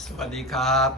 สวัสดีครับ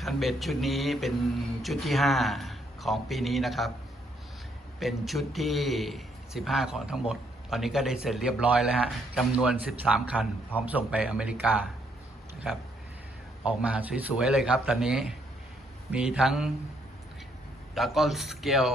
คันเบ็ดชุดนี้เป็นชุดที่ 5 ของปีนี้นะครับ เป็นชุดที่ 15 ของทั้งหมด ตอนนี้ก็ได้เสร็จเรียบร้อยแล้วฮะจำนวน 13 คัน พร้อมส่งไปอเมริกานะครับ ออกมาสวย ๆ เลยครับ ตอนนี้มีทั้งดากอนสเกล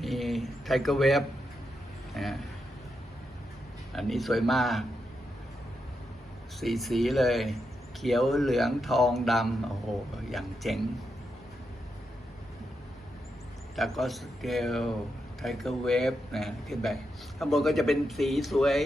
มีไทเกอร์เวฟ อันนี้สวยมาก สีสีเลย เขียวเหลืองทองดำโอ้โห อย่างเจ๋งแล้วก็สเกลไทเกอร์เวฟนะขึ้นไปข้างบนก็จะเป็นสีสวย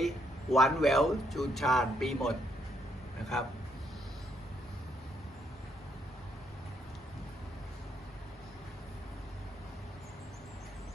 หวานแหววจูชาดปีหมดนะครับ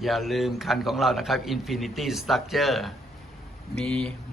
อย่าลืมคันของเรานะครับ Infinity Structure มี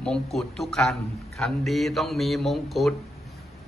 มงกุฎทุกคัน คันดีต้องมีมงกุฎ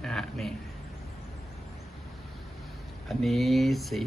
นะฮะนี่ อันนี้สี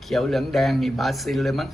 เขียวเหลืองแดงนี่บาซิลเลยมั้ง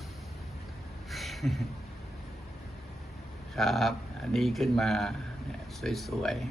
ครับ อันนี้ขึ้นมาสวยๆ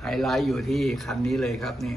ไฮไลท์อยู่ที่คันนี้เลยครับนี่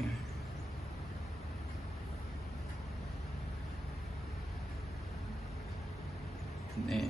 นี่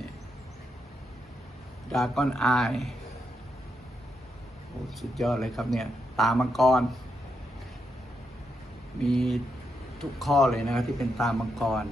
ดากอนอโอ้สุดยอดเลยครับเนี่ย ตามังกร มีทุกข้อเลยนะครับที่เป็นตามังกร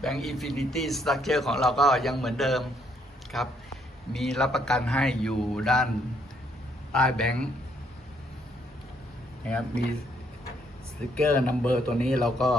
แบงก์อินฟินิตี้สต r ั c เจอร์ของเราก็ยังเหมือนเดิมครับ มีรับประกันให้อยู่ด้านใต้แบงก์นะครับมีสติกเกอร์นัมเบอร์ตัวนี้เราก็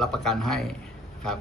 รับประกันให้ครับ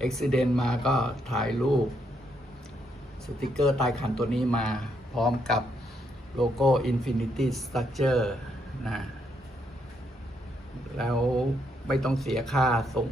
อุบิเหตุมาก็ถ่ายรูปสติกเกอร์ใต้คันตัวนี้มาพร้อมกับโลโก้ Infinity Structure นะแล้วไม่ต้องเสียค่าส่ง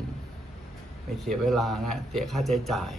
ไม่เสียเวลานะ เสียค่าใช้จ่าย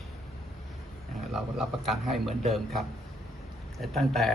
เรารับประกันให้เหมือนเดิมครับ แต่ตั้งแต่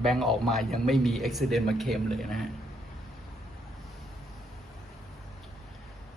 แบงก์ออกมายังไม่มีอุบิเหตุมาเคมเลยนะฮะ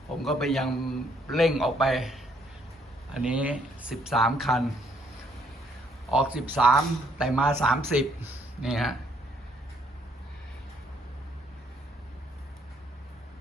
ผมก็ไปยังเร่งออกไป อันนี้สิบสามคัน ออกสิบสามแต่มาสามสิบนี่ฮะ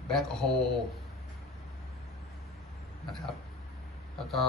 แบ็คโฮนะครับ แล้วก็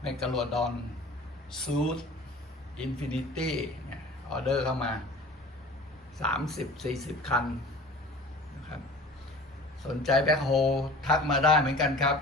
เมกะโลดอนซูดอินฟินิตี้ออเดอร์เข้ามา 30-40 คันนะครับ สนใจแบ็คโฮทักมาได้เหมือนกันครับ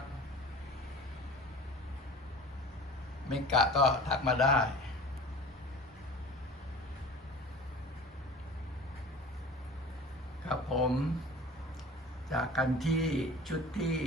เมกะก็ทักมาได้ครับผมจากกันที่ชุดที่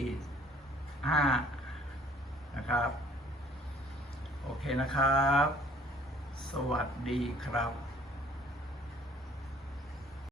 ห้านะครับ เคนะครับ สวัสดีครับ